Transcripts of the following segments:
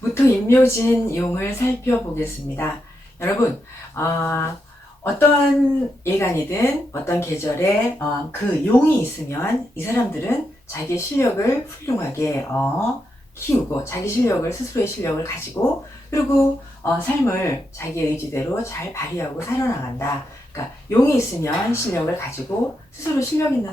무토 임묘진 용을 살펴보겠습니다. 여러분, 어, 어떤 예간이든 어떤 계절에 어, 그 용이 있으면 이 사람들은 자기 실력을 훌륭하게 어, 키우고 자기 실력을 스스로의 실력을 가지고 그리고 어, 삶을 자기의 의지대로 잘 발휘하고 살아나간다. 그러니까 용이 있으면 실력을 가지고 스스로 실력 있는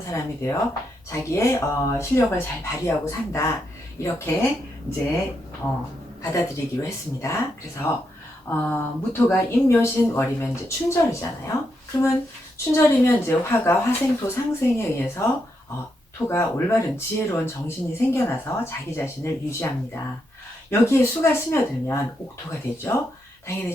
사람이 되어 자기의 어, 실력을 잘 발휘하고 산다. 이렇게 이제 어, 받아들이기로 했습니다. 그래서 어, 무토가 임묘신 월이면 이제 춘절이잖아요. 그러면 춘절이면 이제 화가 화생토 상생에 의해서 어, 토가 올바른 지혜로운 정신이 생겨나서 자기 자신을 유지합니다. 여기에 수가 스며들면 옥토가 되죠. 당연히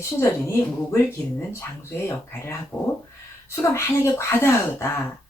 춘절이니 목을 기르는 장소의 역할을 하고 수가 만약에 과다하다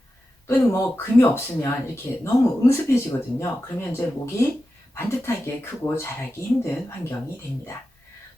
또는 뭐 금이 없으면 이렇게 너무 응습해지거든요. 그러면 이제 목이 반듯하게 크고 자라기 힘든 환경이 됩니다.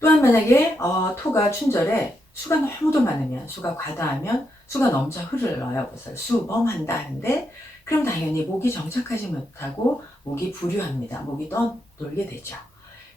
또한 만약에 어, 토가 춘절에 수가 너무도 많으면 수가 과다하면 수가 넘쳐 흐르러요. 그래서 수범한다 하는데 그럼 당연히 목이 정착하지 못하고 목이 부류합니다. 목이 떠돌게 되죠.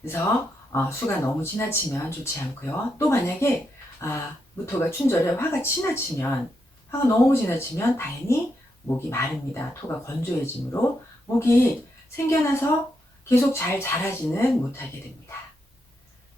그래서 어, 수가 너무 지나치면 좋지 않고요. 또 만약에 아, 무토가 춘절에 화가 지나치면 화가 너무 지나치면 당연히 목이 마릅니다. 토가 건조해지므로 목이 생겨나서 계속 잘 자라지는 못하게 됩니다.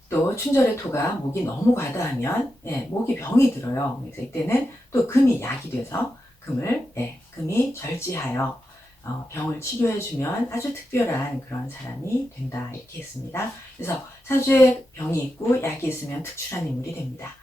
또 춘절의 토가 목이 너무 과다하면 예, 목이 병이 들어요. 그래서 이때는 또 금이 약이 돼서 금을 예, 금이 절지하여 어, 병을 치료해주면 아주 특별한 그런 사람이 된다 이렇게 했습니다. 그래서 사주에 병이 있고 약이 있으면 특출한 인물이 됩니다.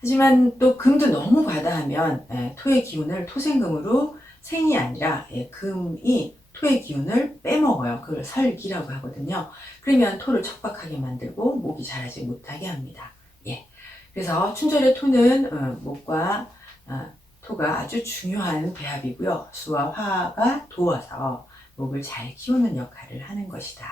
하지만 또 금도 너무 과다하면 예, 토의 기운을 토생금으로 생이 아니라 예, 금이 토의 기운을 빼먹어요. 그걸 설기라고 하거든요. 그러면 토를 척박하게 만들고 목이 자라지 못하게 합니다. 예. 그래서 춘절의 토는 어, 목과 어, 토가 아주 중요한 배합이고요. 수와 화가 도와서 목을 잘 키우는 역할을 하는 것이다.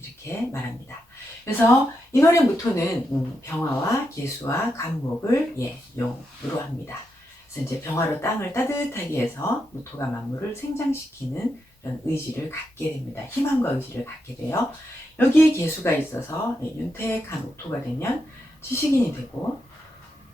이렇게 말합니다. 그래서 인월의 무토는 음, 병화와 개수와 간목을 예, 용으로 합니다. 그래서 이제 병화로 땅을 따뜻하게 해서 무토가 만물을 생장시키는 그런 의지를 갖게 됩니다. 희망과 의지를 갖게 돼요. 여기에 개수가 있어서 예, 윤택한 옥토가 되면 지식인이 되고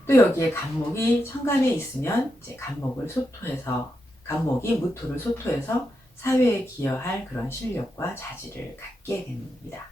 또 여기에 간목이 천간에 있으면 이제 간목을 소토해서 간목이 무토를 소토해서 사회에 기여할 그런 실력과 자질을 갖게 됩니다.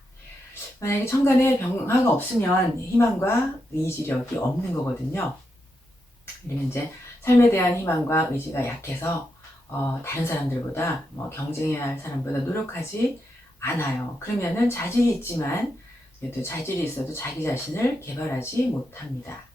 만약에 천간에 병화가 없으면 희망과 의지력이 없는 거거든요. 이제 삶에 대한 희망과 의지가 약해서 어, 다른 사람들보다 뭐 경쟁해야 할 사람보다 노력하지 않아요. 그러면은 자질이 있지만 그래도 자질이 있어도 자기 자신을 개발하지 못합니다.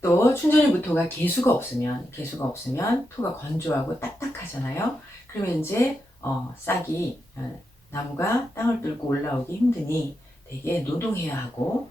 또 춘절의 무토가 개수가 없으면 개수가 없으면 토가 건조하고 딱딱하잖아요. 그러면 이제 어, 싹이 어, 나무가 땅을 뚫고 올라오기 힘드니 되게 노동해야 하고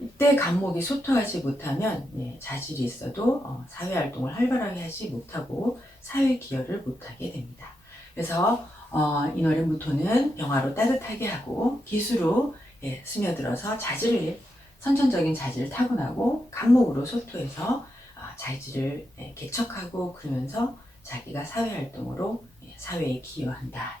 이때 간목이 소토하지 못하면 예, 자질이 있어도 어, 사회 활동을 활발하게 하지 못하고 사회 기여를 못하게 됩니다. 그래서 어, 인월의 무토는 병화로 따뜻하게 하고 기수로 예, 스며들어서 자질을 선천적인 자질을 타고나고 간목으로 소토해서 어, 자질을 예, 개척하고 그러면서 자기가 사회 활동으로 예, 사회에 기여한다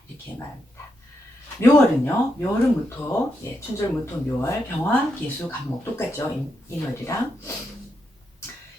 이렇게 말합니다. 묘월은요. 묘월은 무토, 예, 춘절 무토 묘월, 병화, 개수, 간목 똑같죠. 인, 인월이랑.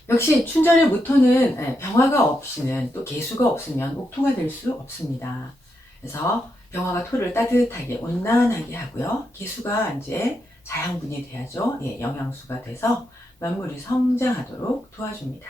역시 춘절의 무토는 예, 병화가 없이는 또 개수가 없으면 옥토가 될 수 없습니다. 그래서 병화가 토를 따뜻하게 온난하게 하고요. 개수가 이제 자양분이 돼야죠. 예, 영양수가 돼서 만물이 성장하도록 도와줍니다.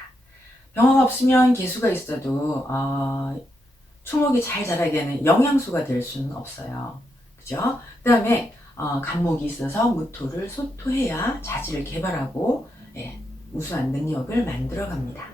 병화가 없으면 개수가 있어도 어, 초목이 잘 자라게 하는 영양수가 될 수는 없어요. 그죠? 그 다음에 어, 간목이 있어서 무토를 소토해야 자질을 개발하고 예, 우수한 능력을 만들어 갑니다.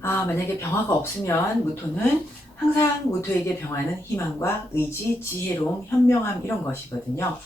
아, 만약에 병화가 없으면 무토는 항상 무토에게 병화는 희망과 의지, 지혜로움, 현명함 이런 것이거든요.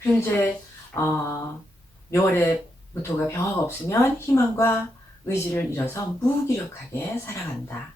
그럼 이제 어, 묘월에 무토가 병화가 없으면 희망과 의지를 잃어서 무기력하게 살아간다.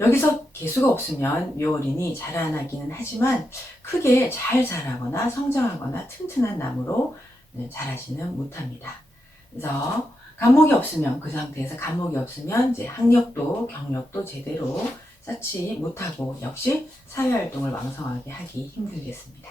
여기서 개수가 없으면 묘월인이 자라나기는 하지만 크게 잘 자라거나 성장하거나 튼튼한 나무로 네, 자라지는 못합니다. 그래서 간목이 없으면 그 상태에서 간목이 없으면 이제 학력도 경력도 제대로 쌓지 못하고 역시 사회활동을 왕성하게 하기 힘들겠습니다.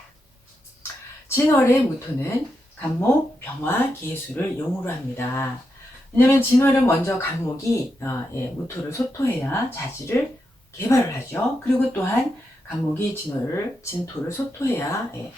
진월의 무토는 간목, 병화, 기수를 용으로 합니다. 왜냐면 진월은 먼저 간목이 어, 예, 무토를 소토해야 자질을 개발을 하죠. 그리고 또한 간목이 진월을 진토를 소토해야 예,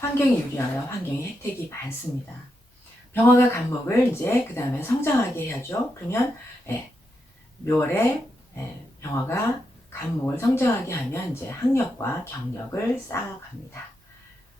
환경이 유리하여 환경의 혜택이 많습니다. 병화가 간목을 이제 그 다음에 성장하게 해야죠. 그러면 예, 묘월에 예, 병화가 간목을 성장하게 하면 이제 학력과 경력을 쌓아갑니다.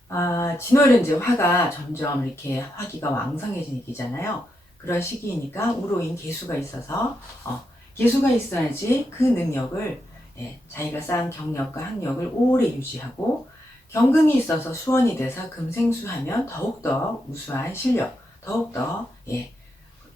아, 진월은 이제 화가 점점 이렇게 화기가 왕성해지잖아요. 그런 시기이니까 우로인 개수가 있어서 어, 개수가 있어야지 그 능력을 예, 자기가 쌓은 경력과 학력을 오래 유지하고 경금이 있어서 수원이 돼서 금생수하면 더욱더 우수한 실력, 더욱더 예,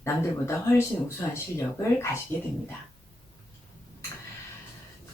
남들보다 훨씬 우수한 실력을 가지게 됩니다.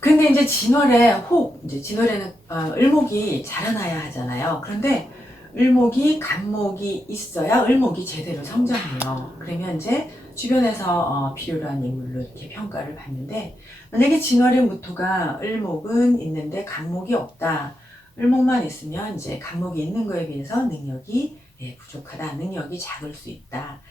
근데 이제 진월에 혹, 이제 진월에는 어, 을목이 자라나야 하잖아요. 그런데 을목이 간목이 있어야 을목이 제대로 성장해요. 그러면 이제 주변에서 어, 필요로 한 인물로 이렇게 평가를 받는데 만약에 진월의 무토가 을목은 있는데 간목이 없다. 을목만 있으면 이제 간목이 있는 거에 비해서 능력이 예, 부족하다. 능력이 작을 수 있다.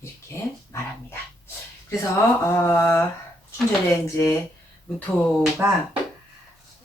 이렇게 말합니다. 그래서 어, 춘절에 이제 무토가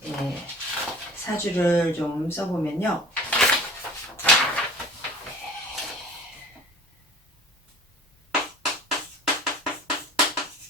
예, 사주를 좀 써보면요.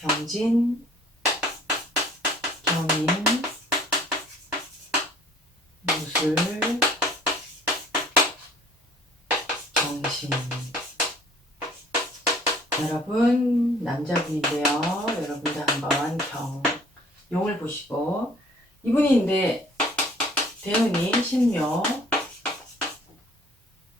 병진, 경인, 무술, 정신. 여러분, 남자분인데요. 여러분도 한번 경, 용을 보시고, 이분인데, 대운이 신묘,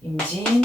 임진,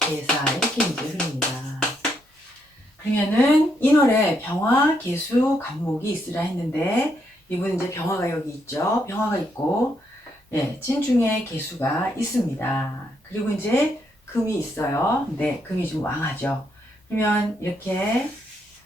대사, 이렇게 이제 흐릅니다. 그러면은 인월에 병화, 개수, 간목이 있으라 했는데 이분은 이제 병화가 여기 있죠. 병화가 있고 예, 진중에 개수가 있습니다. 그리고 이제 금이 있어요. 네, 금이 좀 왕하죠. 그러면 이렇게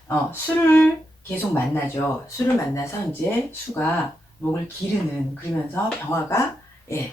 어, 수를 계속 만나죠. 수를 만나서 이제 수가 목을 기르는 그러면서 병화가 예,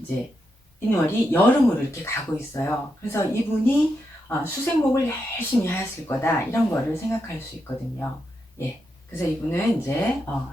이제 인월이 여름으로 이렇게 가고 있어요. 그래서 이분이 어, 수생목을 열심히 하였을 거다 이런 거를 생각할 수 있거든요. 예, 그래서 이분은 이제 어,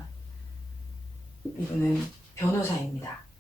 이분은 변호사입니다.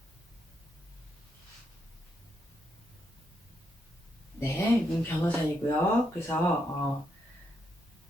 네, 이분 변호사이고요. 그래서 어,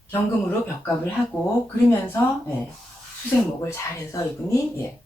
경금으로 벽갑을 하고 그러면서 예, 수생목을 잘해서 이분이 예,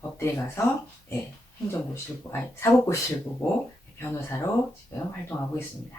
법대에 가서 예, 행정고시를 보, 아니 사법고시를 보고 변호사로 지금 활동하고 있습니다.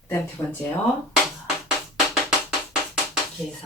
그 다음 두 번째요. 계사,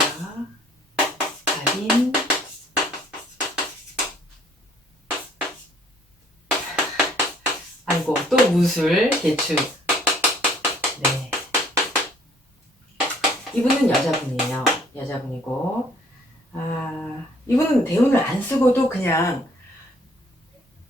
달인, 아이고, 또 무술, 개축. 네. 이분은 여자분이에요. 여자분이고, 아, 이분은 대운을 안 쓰고도 그냥,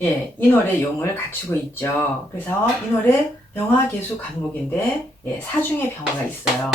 예, 인월의 용을 갖추고 있죠. 그래서 인월에 병화, 개수, 간목인데, 예, 사중에 병화가 있어요.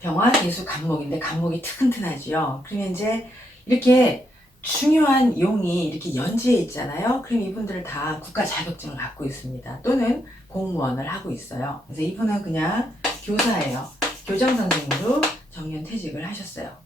병화, 개수, 간목인데, 간목이 트근튼하지요. 그러면 이제, 이렇게 중요한 용이 이렇게 연지에 있잖아요. 그럼 이분들 다 국가 자격증을 갖고 있습니다. 또는 공무원을 하고 있어요. 그래서 이분은 그냥 교사예요. 교장 선생님으로 정년 퇴직을 하셨어요.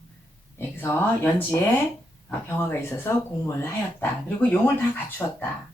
예, 그래서 연지에 어, 병화가 있어서 공무원을 하였다. 그리고 용을 다 갖추었다.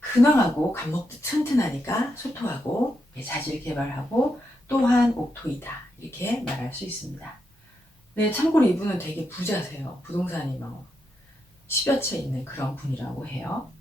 근황하고 간목도 튼튼하니까 소토하고 예, 자질 개발하고 또한 옥토이다. 이렇게 말할 수 있습니다. 네, 참고로 이분은 되게 부자세요. 부동산이 뭐 10여 채 있는 그런 분이라고 해요.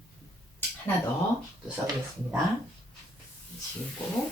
하나 더 또 써보겠습니다. 지우고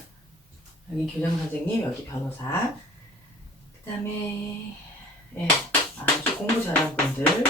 여기 교장 선생님, 여기 변호사. 그 다음에 예, 아주 공부 잘한 분들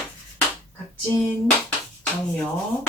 각진, 정묘,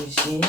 유신,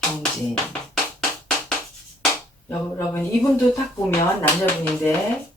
정진. 여러분 이분도 딱 보면 남자분인데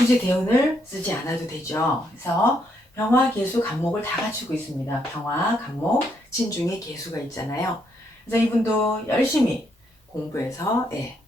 굳이 대운을 쓰지 않아도 되죠. 그래서 병화, 개수, 간목을 다 갖추고 있습니다. 병화, 간목, 진중에 개수가 있잖아요. 그래서 이분도 열심히 공부해서 예.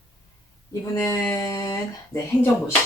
이분은 네, 행정고시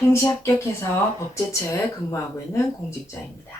행시 합격해서 법제처에 근무하고 있는 공직자입니다.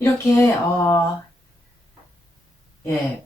이렇게 어, 예,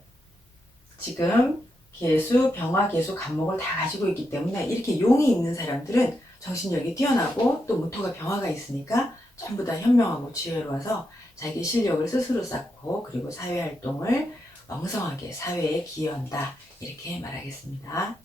지금 개수, 병화, 개수, 간목을 다 가지고 있기 때문에 이렇게 용이 있는 사람들은 정신력이 뛰어나고 또 무토가 병화가 있으니까 전부 다 현명하고 지혜로워서 자기 실력을 스스로 쌓고 그리고 사회 활동을 왕성하게 사회에 기여한다 이렇게 말하겠습니다.